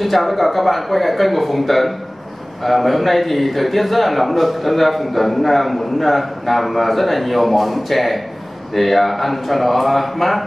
Xin chào tất cả các bạn quay lại kênh của Phùng Tấn. À, Mấy hôm nay thì thời tiết rất là nóng được. Thân ra Phùng Tấn à, muốn à, làm à, rất là nhiều món chè Để à, ăn cho nó mát.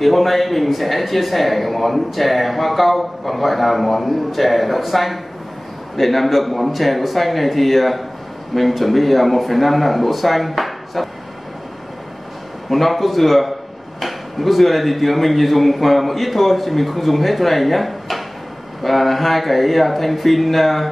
Thì hôm nay mình sẽ chia sẻ cái món chè hoa cau Còn gọi là món chè đậu xanh. Để làm được món chè đậu xanh này thì à, Mình chuẩn bị à, 1,5 lạng đỗ xanh. Một non cốt dừa. Cốt dừa này thì tí mình chỉ dùng à, một ít thôi chứ mình không dùng hết chỗ này nhé và hai cái à, thanh phin à,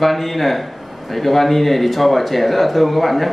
vani này. Đấy cái vani này thì cho vào chè rất là thơm các bạn nhé.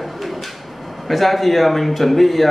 Ngoài ra thì à, mình chuẩn bị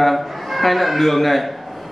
hai lạng đường này.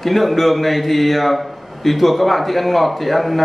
Cái lượng đường này thì tùy thuộc các bạn thích ăn ngọt thì ăn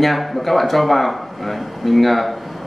nhạt mà các bạn cho vào. Đấy, mình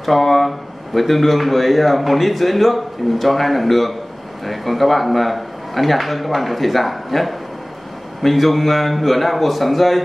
cho với tương đương với một lít rưỡi nước thì mình cho hai lạng đường. Đấy, còn các bạn mà ăn nhạt hơn các bạn có thể giảm nhé. Mình dùng nửa nạm bột sắn dây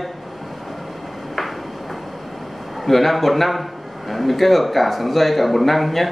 nửa nạm bột năng Đấy, mình kết hợp cả sắn dây cả bột năng nhé.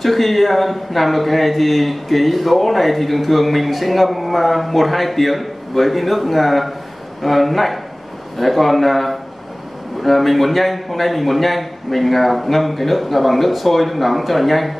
Trước khi ờ, làm được cái này thì cái đỗ này thì thường thường mình sẽ ngâm ờ, một hai tiếng với cái nước ờ, lạnh. Đấy còn mình muốn nhanh hôm nay mình muốn nhanh. Mình ngâm cái nước bằng nước sôi nước nóng cho là nhanh.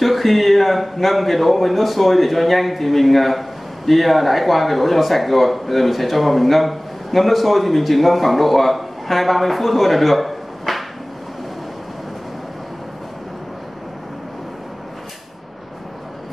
Trước khi ngâm cái đỗ với nước sôi để cho nhanh thì mình đi đãi qua cái đỗ cho nó sạch rồi. Bây giờ mình sẽ cho vào mình ngâm. Ngâm nước sôi thì mình chỉ ngâm khoảng độ hai ba mươi phút thôi là được.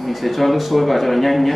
Mình sẽ cho nước sôi vào cho nó nhanh nhé.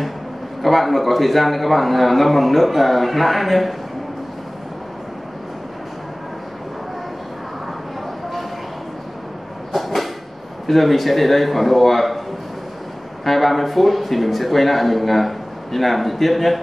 Các bạn mà có thời gian thì các bạn à, ngâm bằng nước à, lã nhé. Bây giờ mình sẽ để đây khoảng độ à, hai ba mươi phút thì mình sẽ quay lại mình đi làm thì tiếp nhé.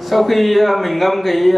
Sau khi mình ngâm cái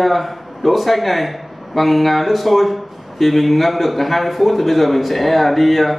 đỗ xanh này bằng à, nước sôi. Thì mình ngâm được 20 phút thì bây giờ mình sẽ à, đi à,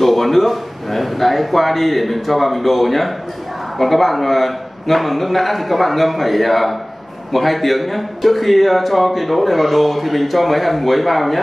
đổ vào nước. Đấy, qua đi để mình cho vào mình đồ nhé còn các bạn mà ngâm bằng nước nã thì các bạn ngâm phải một hai tiếng nhé trước khi cho cái đỗ này vào đồ thì mình cho mấy hạt muối vào nhé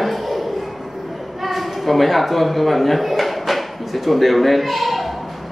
cho mấy hạt thôi các bạn nhé mình sẽ trộn đều lên.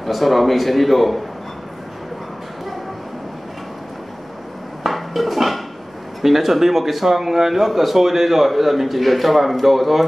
Và sau đó mình sẽ đi đổ. Mình đã chuẩn bị một cái xoong ờ, nước ờ, sôi đây rồi. Bây giờ mình chỉ việc cho vào mình đồ thôi.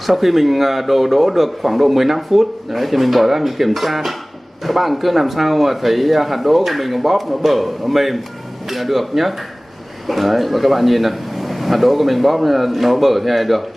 Sau khi mình ờ, đồ đỗ được khoảng độ 15 phút, đấy, thì mình bỏ ra mình kiểm tra. Các bạn cứ làm sao mà thấy hạt đỗ của mình nó bóp, nó bở, nó mềm thì là được nhé đấy, và các bạn nhìn này hạt đỗ của mình bóp nó bở thế này được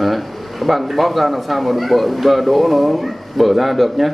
đấy. Các bạn bóp ra làm sao mà bở, bở đỗ nó bở ra được nhé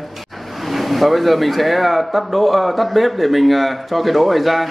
và bây giờ mình sẽ à, tắt đỗ à, tắt bếp để mình à, cho cái đỗ này ra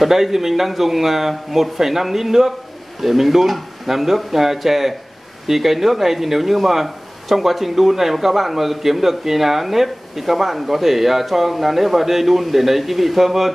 ở đây thì mình đang dùng à, 1,5 lít nước để mình đun làm nước chè. Thì cái nước này thì nếu như mà trong quá trình đun này mà các bạn mà kiếm được cái lá nếp thì các bạn có thể à, cho lá nếp vào đây đun để lấy cái vị thơm hơn.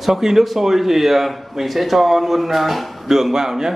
Sau khi nước sôi thì à, mình sẽ cho luôn à, đường vào nhé.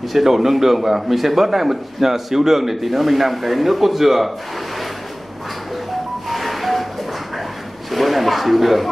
Mình sẽ đổ nương đường vào, mình sẽ bớt lại một xíu đường để tí nữa mình làm cái nước cốt dừa. Sẽ bớt lại một xíu đường.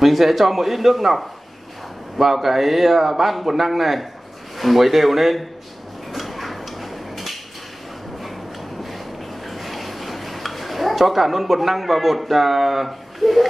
Mình sẽ cho một ít nước nọc vào cái ờ, bát bột năng này, muối đều lên. Cho cả luôn bột năng và bột à,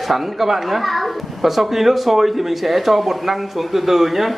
sắn các bạn nhé. Và sau khi nước sôi thì mình sẽ cho bột năng xuống từ từ nhé.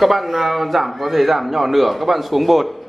Các bạn à, giảm có thể giảm nhỏ nửa các bạn xuống bột.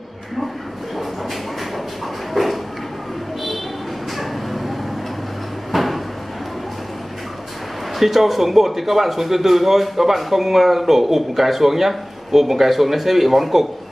Khi cho xuống bột thì các bạn xuống từ từ thôi. Các bạn không ờ, đổ ụp một cái xuống nhé ụp một cái xuống nó sẽ bị vón cục.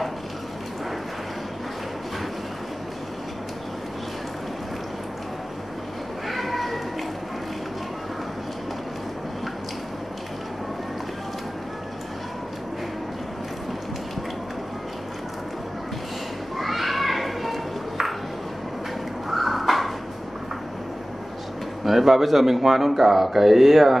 Đấy, và bây giờ mình hòa luôn cả cái à,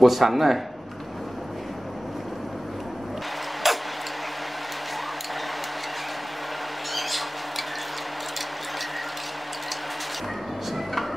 bột sắn này.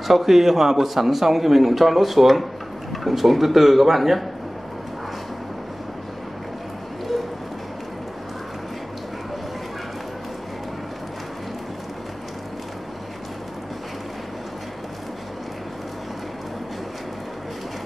Sau khi hòa bột sắn xong thì mình cũng cho nốt xuống. Cũng xuống từ từ các bạn nhé.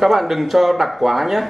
Các bạn đừng cho đặc quá nhé.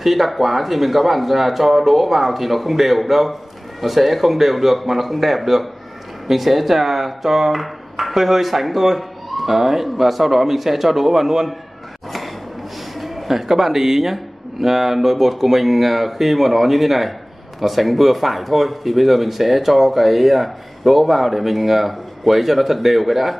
Khi đặc quá thì mình các bạn à, cho đỗ vào thì nó không đều đâu. Nó sẽ không đều được mà nó không đẹp được. Mình sẽ à, cho hơi hơi sánh thôi. Đấy và sau đó mình sẽ cho đỗ vào luôn. Này, các bạn để ý nhé. À, nồi bột của mình à, khi mà nó như thế này nó sánh vừa phải thôi. Thì bây giờ mình sẽ cho cái à, đỗ vào để mình à, quấy cho nó thật đều cái đã.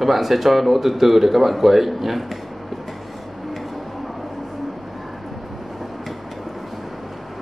Các bạn sẽ cho đỗ từ từ để các bạn quấy nhé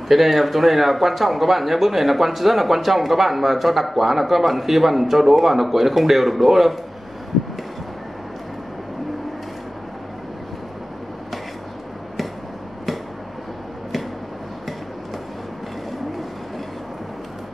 cái này chỗ này là quan trọng các bạn nhé bước này là quan, rất là quan trọng các bạn mà cho đặc quá là các bạn, khi bạn cho đỗ vào nó quấy nó không đều được đỗ đâu.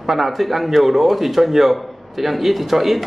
Bạn nào thích ăn nhiều đỗ thì cho nhiều, thích ăn ít thì cho ít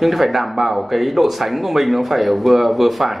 nhưng phải đảm bảo cái độ sánh của mình nó phải vừa vừa phải.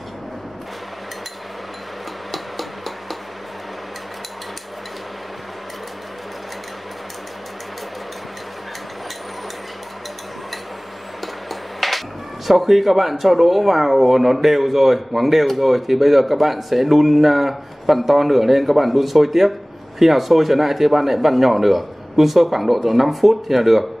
Sau khi các bạn cho đỗ vào nó đều rồi, ngoáng đều rồi, thì bây giờ các bạn sẽ đun à, vặn to nửa lên, các bạn đun sôi tiếp. Khi nào sôi trở lại thì các bạn lại vặn nhỏ nửa. Đun sôi khoảng độ từ 5 phút thì là được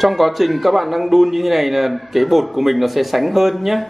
trong quá trình các bạn đang đun như thế này là cái bột của mình nó sẽ sánh hơn nhé.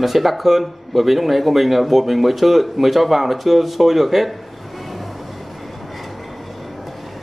Nó sẽ đặc hơn bởi vì lúc nãy của mình là bột mình mới chưa mới cho vào nó chưa sôi được hết.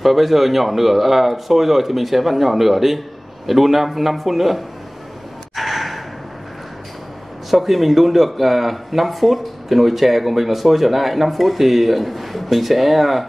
Và bây giờ nhỏ nửa à, sôi rồi thì mình sẽ vặn nhỏ nửa đi để đun 5, 5 phút nữa. Sau khi mình đun được à, 5 phút cái nồi chè của mình nó sôi trở lại 5 phút thì mình sẽ à,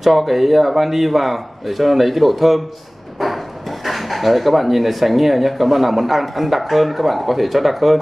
cho cái à, vani vào để cho nó lấy cái độ thơm đấy, các bạn nhìn này, sánh nghe nhé các bạn nào muốn ăn ăn đặc hơn, các bạn có thể cho đặc hơn.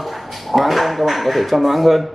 Noáng hơn các bạn có thể cho noáng hơn.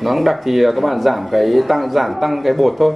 Noáng đặc thì à, các bạn giảm cái tăng, giảm tăng cái bột thôi.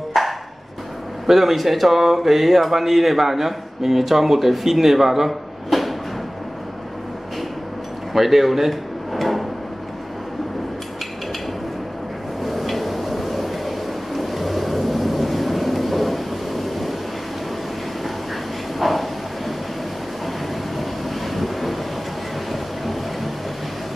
Bây giờ mình sẽ cho cái à, vani này vào nhá. Mình cho một cái phin này vào thôi. Khuấy đều lên.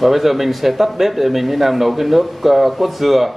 Và bây giờ mình sẽ tắt bếp để mình đi làm nấu cái nước uh, cốt dừa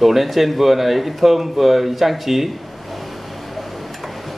đổ lên trên vừa này cái thơm vừa trang trí.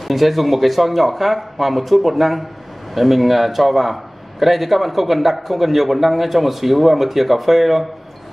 Mình sẽ dùng một cái xoong nhỏ khác hòa một chút bột năng. Để mình uh, cho vào. Cái này thì các bạn không cần đặc không cần nhiều bột năng cho một xíu à, một thìa cà phê thôi.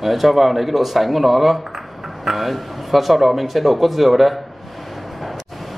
Đấy, cho vào lấy cái độ sánh của nó thôi. Đấy. và sau đó mình sẽ đổ cốt dừa vào đây.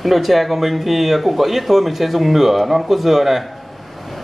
Cái nồi chè của mình thì cũng có ít thôi mình sẽ dùng nửa non cốt dừa này.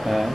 Đấy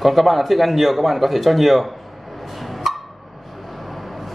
còn các bạn thích ăn nhiều, các bạn có thể cho nhiều.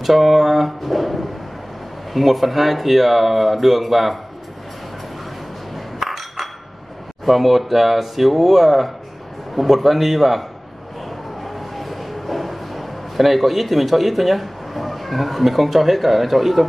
Cho 1 phần 2 thì ờ, đường vào. Và một ờ, xíu ờ, bột vani vào. Cái này có ít thì mình cho ít thôi nhé mình không cho hết cả, cho ít đâu.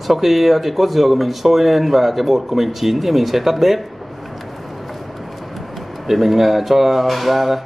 Sau khi cái cốt dừa của mình sôi lên và cái bột của mình chín thì mình sẽ tắt bếp để mình à, cho ra đây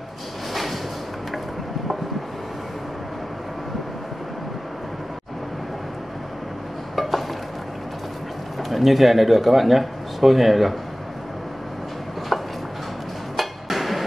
như thế này là được các bạn nhé. Sôi thế này được.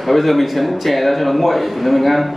Và bây giờ mình sẽ múc chè ra cho nó nguội để mình ăn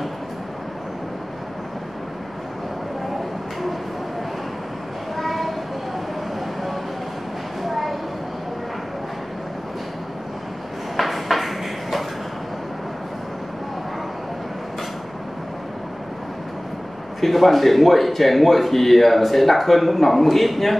khi các bạn để nguội, chè nguội thì ờ, sẽ đặc hơn lúc nóng một ít nhé.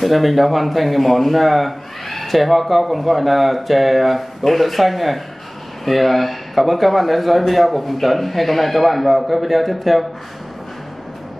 Đây là mình đã hoàn thành cái món ờ, chè hoa cao còn gọi là chè đỗ đỡ xanh này. Thì ờ, cảm ơn các bạn đã theo dõi video của Phùng Tấn. Hẹn gặp lại các bạn vào các video tiếp theo.